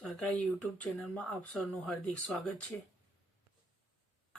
સરકારી યુટ્યુબ ચેનલમાં આપ સૌનું હાર્દિક સ્વાગત છે.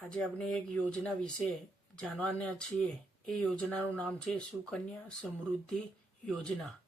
આજે આપણે એક યોજના વિશે જાણવાના છીએ. એ યોજનાનું નામ છે સુકન્યા સમૃદ્ધિ યોજના.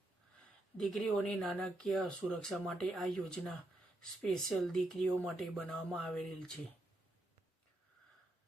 દીકરીઓની નાણાકીય સુરક્ષા માટે આ યોજના સ્પેશિયલ દીકરીઓ માટે બનાવવામાં આવેલી છે.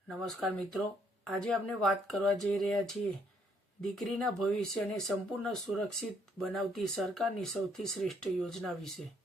નમસ્કાર મિત્રો, આજે આપણે વાત કરવા જઈ રહ્યા છીએ. દીકરીના ભવિષ્યને સંપૂર્ણ સુરક્ષિત બનાવતી સરકારની સૌથી શ્રેષ્ઠ યોજના વિશે.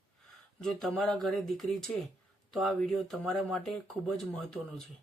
જો તમારા ઘરે દીકરી છે, તો આ વીડિયો તમારા માટે ખૂબ જ મહત્વનો છે.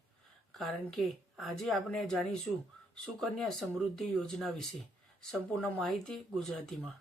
કારણ કે આજે આપણે જાણીશું સુકન્યા સમૃદ્ધિ યોજના વિશે સંપૂર્ણ માહિતી ગુજરાતીમાં.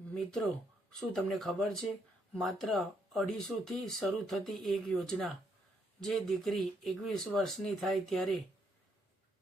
મિત્રો, શું તમને ખબર છે? માત્ર અઢીસોથી શરૂ થતી એક યોજના, જે દીકરી એકવીસ વર્ષની થાય ત્યારે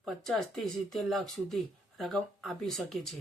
પચાસથી સિત્તેર લાખ સુધી રકમ આપી શકે છે.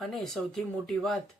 અને સૌથી મોટી વાત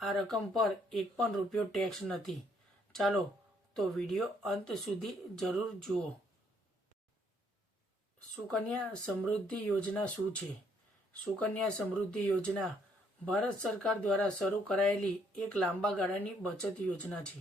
આ રકમ પર એક પણ રૂપિયો ટેક્સ નથી. ચાલો તો વીડિયો અંત સુધી જરૂર જુઓ. સુકન્યા સમૃદ્ધિ યોજના શું છે? સુકન્યા સમૃદ્ધિ યોજના ભારત સરકાર દ્વારા શરૂ કરાયેલી એક લાંબા ગાળાની બચત યોજના છે.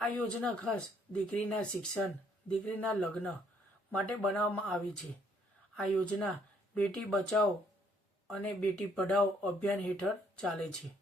આ યોજના ખાસ દીકરીના શિક્ષણ, દીકરીના લગ્ન માટે બનાવવામાં આવી છે. આ યોજના બેટી બચાવો અને બેટી પઢાઓ અભિયાન હેઠળ ચાલે છે.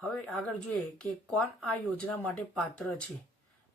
હવે આગળ જોઈએ કે કોણ આ યોજના માટે પાત્ર છે.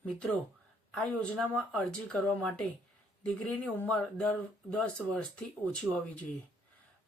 મિત્રો, આ યોજનામાં અરજી કરવા માટે દીકરીની ઉંમર દર દસ વર્ષથી ઓછી હોવી જોઈએ.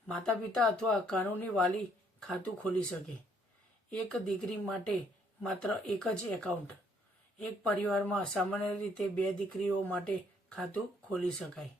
માતા પિતા અથવા કાનૂની વાલી ખાતું ખોલી શકે. એક દીકરી માટે માત્ર એક જ એકાઉન્ટ. એક પરિવારમાં સામાન્ય રીતે બે દીકરીઓ માટે ખાતું ખોલી શકાય.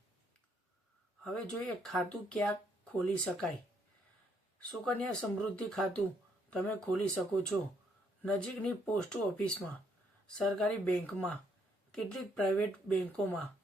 હવે જોઈએ ખાતું ક્યાં ખોલી શકાય. સુકન્યા સમૃદ્ધિ ખાતું તમે ખોલી શકો છો નજીકની પોસ્ટ ઓફિસમાં, સરકારી બેંકમાં, કેટલીક પ્રાઇવેટ બેંકોમાં.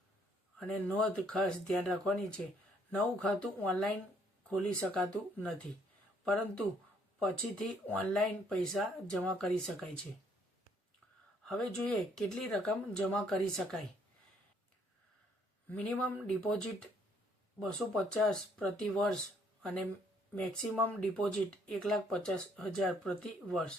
અને નોંધ ખાસ ધ્યાન રાખવાની છે, નવું ખાતું ઓનલાઈન ખોલી શકાતું નથી, પરંતુ પછીથી ઓનલાઈન પૈસા જમા કરી શકાય છે. હવે જોઈએ કેટલી રકમ જમા કરી શકાય. મિનિમમ ડિપોઝિટ બસો પચાસ પ્રતિ વર્ષ અને મેક્સિમમ ડિપોઝિટ એક લાખ પચાસ હજાર પ્રતિ વર્ષ.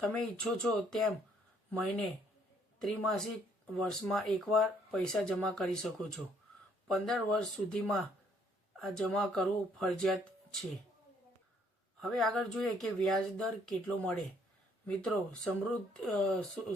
તમે ઈચ્છો છો તેમ મહિને ત્રિમાસિક વર્ષમાં એકવાર પૈસા જમા કરી શકો છો. પંદર વર્ષ સુધીમાં આ જમા કરવું ફરજિયાત છે. હવે આગળ જોઈએ કે વ્યાજ દર કેટલો મળે. મિત્રો, સમૃદ્ધ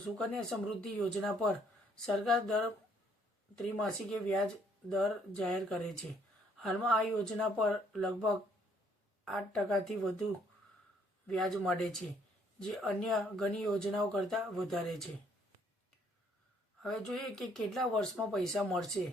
સુકન્યા સમૃદ્ધિ યોજના પર સરકાર દર ત્રિમાસિકે વ્યાજ દર જાહેર કરે છે. હાલમાં આ યોજના પર લગભગ આઠ ટકાથી વધુ વ્યાજ મળે છે, જે અન્ય ઘણી યોજનાઓ કરતાં વધારે છે. હવે જોઈએ કે કેટલા વર્ષમાં પૈસા મળશે.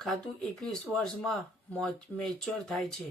ખાતું એકવીસ વર્ષમાં મેચ્યોર થાય છે.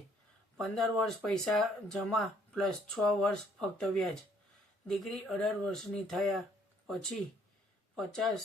પંદર વર્ષ પૈસા જમા પ્લસ છ વર્ષ ફક્ત વ્યાજ. દીકરી અઢાર વર્ષની થયા પછી પચાસ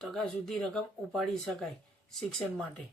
ટકા સુધી રકમ ઉપાડી શકાય શિક્ષણ માટે.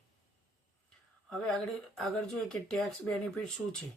હવે આગળ આગળ જોઈએ કે ટેક્સ બેનિફિટ શું છે.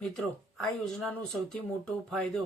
મિત્રો, આ યોજનાનો સૌથી મોટો ફાયદો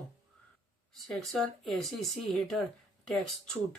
સેક્શન એસી સી હેઠળ ટેક્સ છૂટ,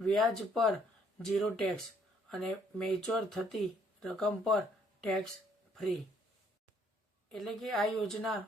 વ્યાજ પર ઝીરો ટેક્સ અને મેચ્યોર થતી રકમ પર ટેક્સ ફ્રી એટલે કે આ યોજના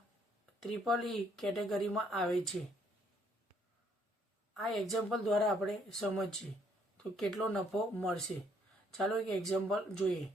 ટ્રિપલ ઈ કેટેગરીમાં આવે છે. આ એક્ઝામ્પલ દ્વારા આપણે સમજીએ તો કેટલો નફો મળશે. ચાલો એક એક્ઝામ્પલ જોઈએ.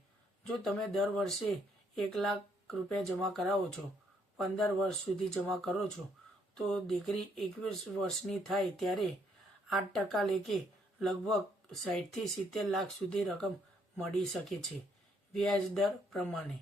જો તમે દર વર્ષે એક લાખ રૂપિયા જમા કરાવો છો પંદર વર્ષ સુધી જમા કરો છો, તો દીકરી એકવીસ વર્ષની થાય ત્યારે આઠ ટકા લેખે લગભગ સાઠથી સિત્તેર લાખ સુધી રકમ મળી શકે છે, વ્યાજ દર પ્રમાણે.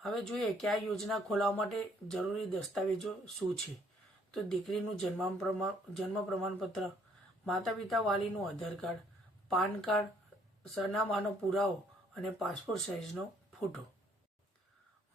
હવે જોઈએ કે આ યોજના ખોલાવવા માટે જરૂરી દસ્તાવેજો શું છે? તો દીકરીનું જન્મ જન્મ પ્રમાણપત્ર માતા પિતા વાલીનું આધાર કાર્ડ, પાન કાર્ડ, સરનામાનો પુરાવો અને પાસપોર્ટ સાઇઝનો ફોટો.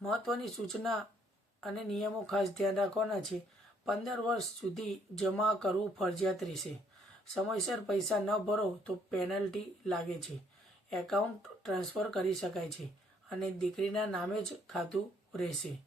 મહત્વની સૂચના અને નિયમો ખાસ ધ્યાન રાખવાના છે. પંદર વર્ષ સુધી જમા કરવું ફરજિયાત રહેશે. સમયસર પૈસા ન ભરો તો પેનલ્ટી લાગે છે. એકાઉન્ટ ટ્રાન્સફર કરી શકાય છે અને દીકરીના નામે જ ખાતું રહેશે.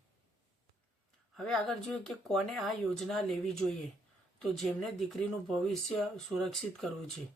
હવે આગળ જોઈએ કે કોને આ યોજના લેવી જોઈએ. તો જેમને દીકરીનું ભવિષ્ય સુરક્ષિત કરવું છે.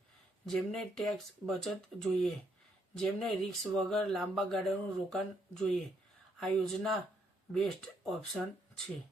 જેમને ટેક્સ બચત જોઈએ. જેમને રિક્સ વગર લાંબા ગાળાનું રોકાણ જોઈએ. આ યોજના બેસ્ટ ઓપ્શન છે.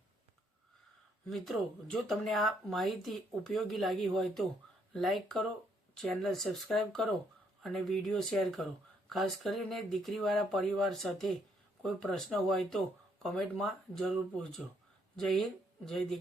મિત્રો, જો તમને આ માહિતી ઉપયોગી લાગી હોય તો લાઈક કરો, ચેનલ સબસ્ક્રાઈબ કરો અને વીડિયો શેર કરો. ખાસ કરીને દીકરીવાળા પરિવાર સાથે કોઈ પ્રશ્ન હોય તો કોમેન્ટમાં જરૂર પૂછજો. જય હિન્દ, જય દીકરી.